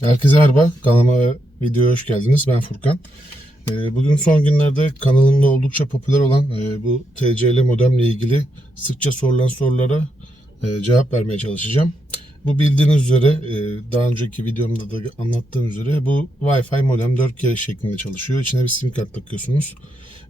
Herkese merhaba. Kanalıma ve videoya hoş geldiniz. Ben Furkan. Ee, Bugün son günlerde kanalımda oldukça popüler olan e, bu TCL modemle ilgili sıkça sorulan sorulara e, cevap vermeye çalışacağım. Bu bildiğiniz üzere e, daha önceki videomda da anlattığım üzere bu Wi-Fi modem 4G şeklinde çalışıyor. İçine bir sim kart takıyorsunuz.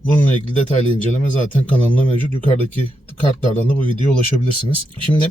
Bununla ilgili detaylı inceleme zaten kanalımda mevcut. Yukarıdaki kartlardan da bu videoya ulaşabilirsiniz. Şimdi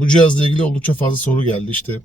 bu cihazla ilgili oldukça fazla soru geldi. İşte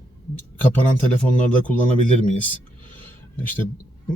kapanan telefonlarda kullanabilir miyiz? İşte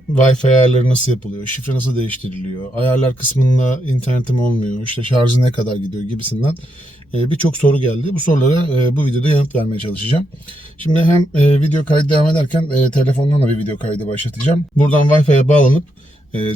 Wi-Fi ayarları nasıl yapılıyor? Şifre nasıl değiştiriliyor? Ayarlar kısmında internetim olmuyor. İşte şarjı ne kadar gidiyor gibisinden e, birçok soru geldi. Bu sorulara e, bu videoda yanıt vermeye çalışacağım. Şimdi hem e, video kaydı devam ederken telefondan da bir video kaydı başlatacağım. Buradan Wi-Fi'ye bağlanıp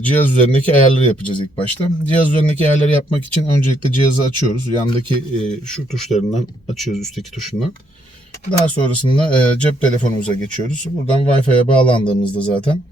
cihaz üzerindeki ayarları yapacağız ilk başta. Cihaz üzerindeki ayarları yapmak için öncelikle cihazı açıyoruz. Yandaki şu tuşlarından açıyoruz üstteki tuşundan. Daha sonrasında e, cep telefonumuza geçiyoruz. Buradan Wi-Fi'ye bağlandığımızda zaten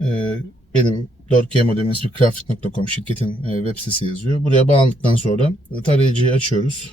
e, benim 4G modemin ismi craft.com şirketin e, web sitesi yazıyor. Buraya bağlandıktan sonra tarayıcıyı açıyoruz.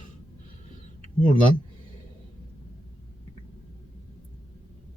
Buradan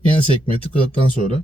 yeni sekmeye tıkladıktan sonra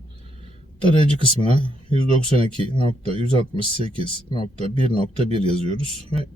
tarayıcı kısmına 192.168.1.1 yazıyoruz ve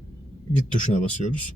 git tuşuna basıyoruz.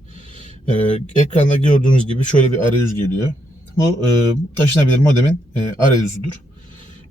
Ee, ekranda gördüğünüz gibi şöyle bir arayüz geliyor. Bu e, taşınabilir modemin e, arayüzüdür.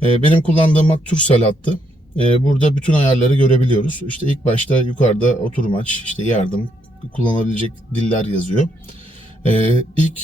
E, benim kullandığım Turkcell hattı. E, burada bütün ayarları görebiliyoruz. İşte ilk başta yukarıda oturum aç, işte yardım, kullanılabilecek diller yazıyor. E, ilk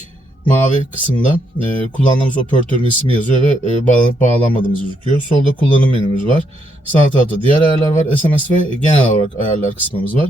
mavi kısımda e, kullandığımız operatörün ismi yazıyor ve e, bağlanıp bağlanmadığımız gözüküyor. Solda kullanım menümüz var. Sağ tarafta diğer ayarlar var. SMS ve genel olarak ayarlar kısmımız var.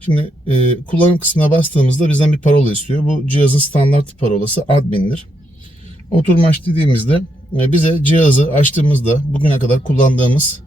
Şimdi e, kullanım kısmına bastığımızda bizden bir parola istiyor. Bu cihazın standart parolası admin'dir. Oturum aç dediğimizde e, bize cihazı açtığımızda bugüne kadar kullandığımız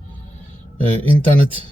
e, internet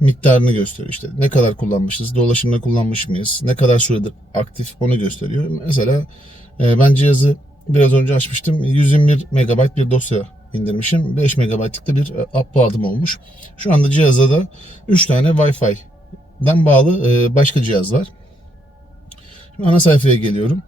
miktarını gösteriyor. İşte ne kadar kullanmışız, dolaşımda kullanmış mıyız, ne kadar süredir aktif onu gösteriyor. Mesela e, ben cihazı biraz önce açmıştım. 121 MB bir dosya indirmişim. 5 MB'lık da bir e, upload'ım olmuş. Şu anda cihazda da 3 tane Wi-Fi'den bağlı e, başka cihaz var. Şimdi ana sayfaya geliyorum.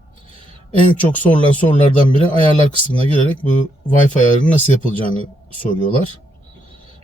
En çok sorulan sorulardan biri ayarlar kısmına girerek bu Wi-Fi ayarının nasıl yapılacağını soruyorlar.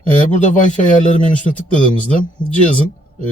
Ee, burada Wi-Fi ayarları menüsüne tıkladığımızda cihazın e,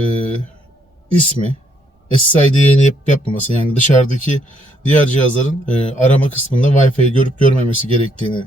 ismi, SSID yayını yapıp yapmaması yani dışarıdaki diğer cihazların e, arama kısmında Wi-Fi'yi görüp görmemesi gerektiğini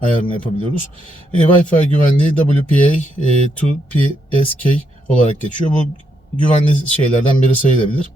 ayarını yapabiliyoruz. E, Wi-Fi güvenliği WPA e, 2PSK olarak geçiyor. Bu güvenli şeylerden biri sayılabilir.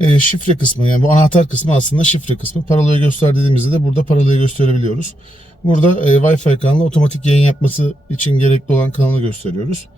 E, şifre kısmı yani bu anahtar kısmı aslında şifre kısmı. Parolayı göster dediğimizde de burada parolayı gösterebiliyoruz. Burada e, Wi-Fi kanalı otomatik yayın yapması için gerekli olan kanalı gösteriyoruz.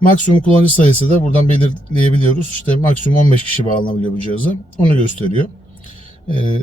Maksimum kullanıcı sayısı da buradan belirleyebiliyoruz. İşte maksimum 15 kişi bağlanabiliyor bu cihaza. Onu gösteriyor. E,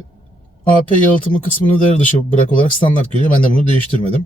AP yalıtımı kısmını devre dışı bırak olarak standart geliyor. Ben de bunu değiştirmedim.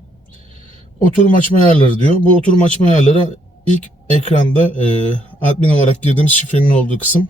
Oturum açma ayarları diyor. Bu oturum açma ayarları ilk ekranda e, admin olarak girdiğimiz şifrenin olduğu kısım.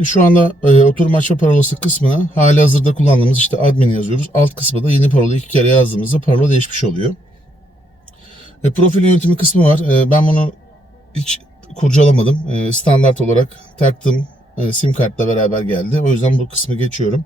E, Şu anda e, oturum açma parolası kısmına hali hazırda kullandığımız işte admin yazıyoruz. Alt kısmı da yeni parola iki kere yazdığımızda parola değişmiş oluyor. E, profil yönetimi kısmı var. E, ben bunu hiç kurcalamadım. E, standart olarak taktım. E, sim kartla beraber geldi. O yüzden bu kısmı geçiyorum.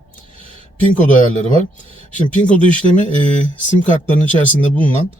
Pin kodu ayarları var. Şimdi pin kodu işlemi e, sim kartlarının içerisinde bulunan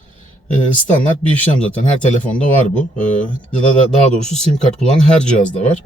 standart bir işlem zaten. Her telefonda var bu. E, ya da daha doğrusu sim kart kullanan her cihazda var.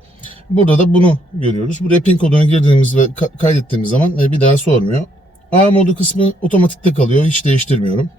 Burada da bunu görüyoruz. Buraya pin kodunu girdiğimiz ve ka- kaydettiğimiz zaman e, bir daha sormuyor. A modu kısmı otomatikte kalıyor. Hiç değiştirmiyorum.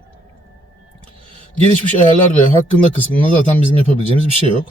Gelişmiş ayarlar ve hakkında kısmında zaten bizim yapabileceğimiz bir şey yok.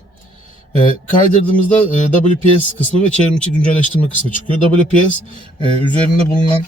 E, kaydırdığımızda e, WPS kısmı ve çevrimiçi güncelleştirme kısmı çıkıyor. WPS e, üzerinde bulunan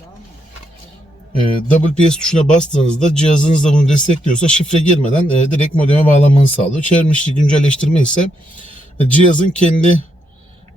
WPS tuşuna bastığınızda cihazınız da bunu destekliyorsa şifre girmeden e, direkt modeme bağlanmanızı sağlıyor. Çevrimiçi güncelleştirme ise e, cihazın kendi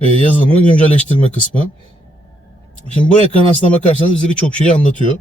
e, yazılımını güncelleştirme kısmı. Şimdi bu ekran aslına bakarsanız bize birçok şeyi anlatıyor.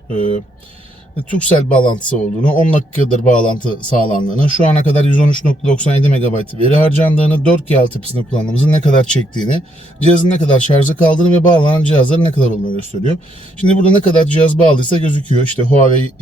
E, Turkcell bağlantısı olduğunu, 10 dakikadır bağlantı sağlandığını, şu ana kadar 113.97 MB veri harcandığını, 4G altyapısını kullandığımızın ne kadar çektiğini, cihazın ne kadar şarjı kaldığını ve bağlanan cihazların ne kadar olduğunu gösteriyor. Şimdi burada ne kadar cihaz bağlıysa gözüküyor. İşte Huawei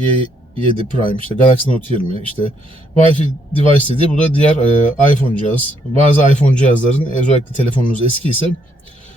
Y7 Prime, işte Galaxy Note 20, işte Wi-Fi device dediği bu da diğer e, iPhone cihaz. Bazı iPhone cihazların özellikle telefonunuz eski ise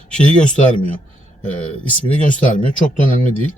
şeyi göstermiyor. E, ismini göstermiyor. Çok da önemli değil.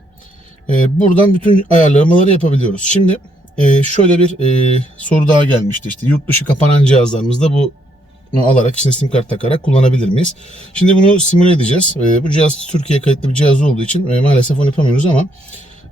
E, buradan bütün ayarlamaları yapabiliyoruz. Şimdi e, şöyle bir e, soru daha gelmişti. İşte yurt dışı kapanan cihazlarımızda bu alarak içine sim kart takarak kullanabilir miyiz? Şimdi bunu simüle edeceğiz. E, bu cihaz Türkiye kayıtlı bir cihaz olduğu için e, maalesef onu yapamıyoruz ama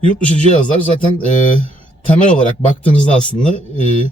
yurt dışı cihazlar zaten e, temel olarak baktığınızda aslında e,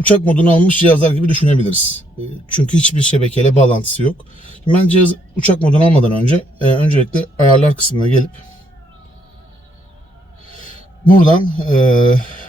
uçak modunu almış cihazlar gibi düşünebiliriz. E, çünkü hiçbir şebekeyle bağlantısı yok. Şimdi ben cihaz uçak modunu almadan önce e, öncelikle ayarlar kısmına gelip buradan e,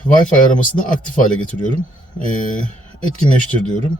Wi-Fi aramasını aktif hale getiriyorum. E, etkinleştir diyorum.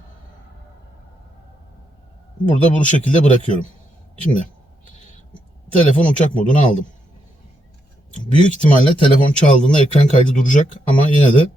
Burada bu şekilde bırakıyorum. Şimdi telefon uçak modunu aldım. Büyük ihtimalle telefon çaldığında ekran kaydı duracak ama yine de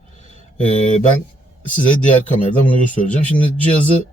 e, ben size diğer kamerada bunu göstereceğim. Şimdi cihazı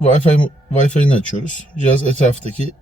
Wi-Fi Wi-Fi'ni açıyoruz. Cihaz etraftaki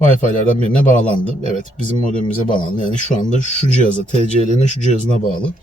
Wi-Fi'lerden birine bağlandı. Evet bizim modemimize bağlandı. Yani şu anda şu cihaza TCL'nin şu cihazına bağlı.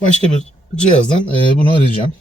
Başka bir cihazdan e, bunu arayacağım.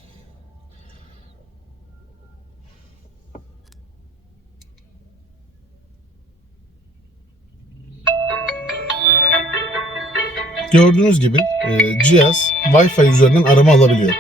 Gördüğünüz gibi e, cihaz Wi-Fi üzerinden arama alabiliyor.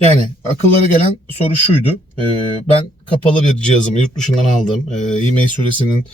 Yani akıllara gelen soru şuydu. E, ben kapalı bir cihazımı yurt dışından aldığım e, e-mail süresinin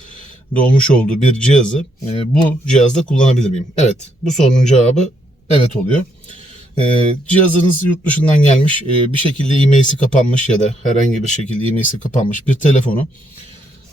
dolmuş olduğu bir cihazı e, bu cihazda kullanabilir miyim? Evet. Bu sorunun cevabı evet oluyor. E, cihazınız yurt dışından gelmiş e, bir şekilde e-mail'si kapanmış ya da herhangi bir şekilde e-mail'si kapanmış bir telefonu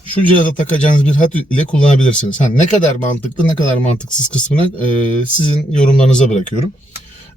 şu cihaza takacağınız bir hat ile kullanabilirsiniz. Ha, ne kadar mantıklı ne kadar mantıksız kısmını e, sizin yorumlarınıza bırakıyorum.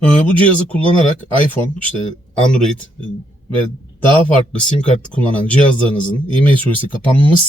E, bu cihazı kullanarak iPhone, işte Android e, ve daha farklı sim kartı kullanan cihazlarınızın e-mail süresi kapanmış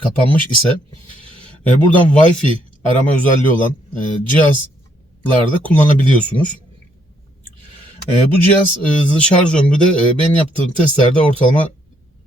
kapanmış ise e, buradan Wi-Fi arama özelliği olan e, cihazlarda kullanabiliyorsunuz. E, bu cihaz e, şarj ömrü de e, benim yaptığım testlerde ortalama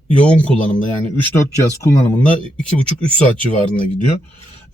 yoğun kullanımda yani 3-4 cihaz kullanımında 2,5-3 saat civarında gidiyor.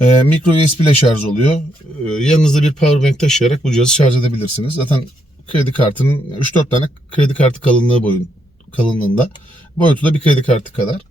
E, micro USB ile şarj oluyor. E, yanınızda bir powerbank taşıyarak bu cihazı şarj edebilirsiniz. Zaten kredi kartının 3-4 tane kredi kartı kalınlığı boyun kalınlığında. Boyutu da bir kredi kartı kadar.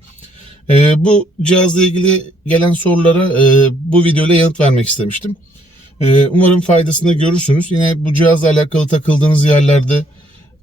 E, bu cihazla ilgili gelen sorulara e, bu videoyla yanıt vermek istemiştim. E, umarım faydasını görürsünüz. Yine bu cihazla alakalı takıldığınız yerlerde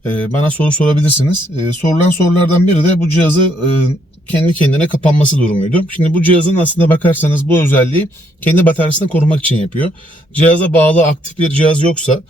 e, bana soru sorabilirsiniz. E, sorulan sorulardan biri de bu cihazı e, kendi kendine kapanması durumuydu. Şimdi bu cihazın aslında bakarsanız bu özelliği kendi bataryasını korumak için yapıyor. Cihaza bağlı aktif bir cihaz yoksa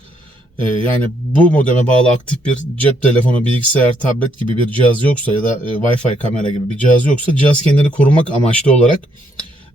e, yani bu modeme bağlı aktif bir cep telefonu, bilgisayar, tablet gibi bir cihaz yoksa ya da e, Wi-Fi kamera gibi bir cihaz yoksa cihaz kendini korumak amaçlı olarak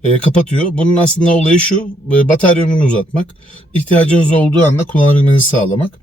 e, kapatıyor. Bunun aslında olayı şu, e, batarya ömrünü uzatmak, ihtiyacınız olduğu anda kullanabilmenizi sağlamak.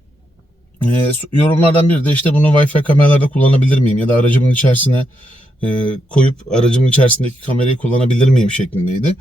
E, yorumlardan biri de işte bunu Wi-Fi kameralarda kullanabilir miyim ya da aracımın içerisine koyup aracımın içerisindeki kamerayı kullanabilir miyim şeklindeydi.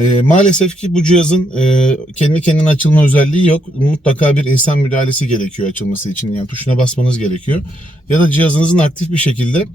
E, maalesef ki bu cihazın e, kendi kendine açılma özelliği yok. Mutlaka bir insan müdahalesi gerekiyor açılması için. Yani tuşuna basmanız gerekiyor. Ya da cihazınızın aktif bir şekilde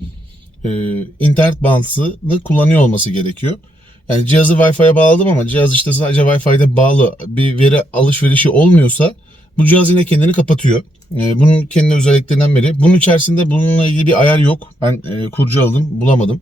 e, internet bağlantısını kullanıyor olması gerekiyor. Yani cihazı Wi-Fi'ye bağladım ama cihaz işte sadece Wi-Fi'de bağlı bir veri alışverişi olmuyorsa bu cihaz yine kendini kapatıyor. E, bunun kendi özelliklerinden biri. Bunun içerisinde bununla ilgili bir ayar yok. Ben e, kurcu aldım bulamadım.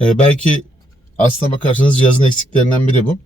E, belki aslına bakarsanız cihazın eksiklerinden biri bu.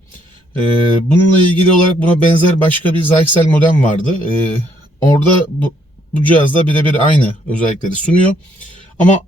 E, bununla ilgili olarak buna benzer başka bir Zyxel modem vardı. E, orada bu, bu cihazda birebir aynı özellikleri sunuyor. Ama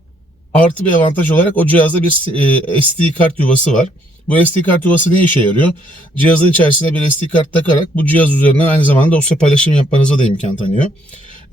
artı bir avantaj olarak o cihazda bir e, SD kart yuvası var. Bu SD kart yuvası ne işe yarıyor? Cihazın içerisine bir SD kart takarak bu cihaz üzerine aynı zamanda dosya paylaşım yapmanıza da imkan tanıyor.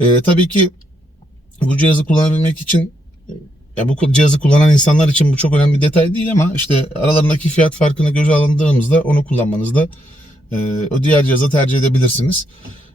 E, tabii ki bu cihazı kullanabilmek için ya bu cihazı kullanan insanlar için bu çok önemli bir detay değil ama işte aralarındaki fiyat farkını göze alındığımızda onu kullanmanızda e, o diğer cihazı tercih edebilirsiniz.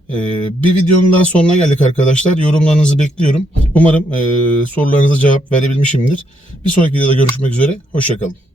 E, bir videonun daha sonuna geldik arkadaşlar. Yorumlarınızı bekliyorum. Umarım e, sorularınıza cevap verebilmişimdir. Bir sonraki videoda görüşmek üzere. Hoşçakalın.